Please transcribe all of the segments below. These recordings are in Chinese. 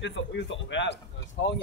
又走又走回来了，操你！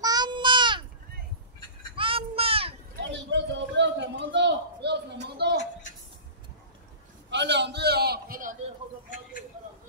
妈妈，妈妈，往里边走，不要踩盲道，不要踩盲道。排两队啊，排两队，后头排队，排两队。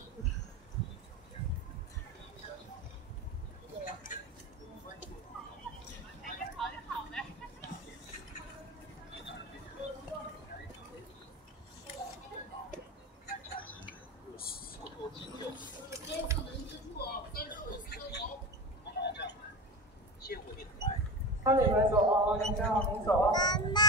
往里边走啊，往里边往里走啊。妈妈，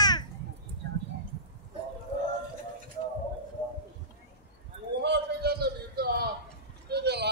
五号车间的旅客啊，这边来，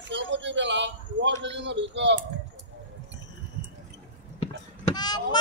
全部这边来。五号车间的旅客。妈妈，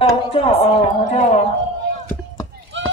往后照啊，往后照啊，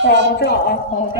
往后照啊，往后照。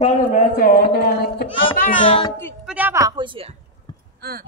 往里边走？啊，马上不点半回去。嗯。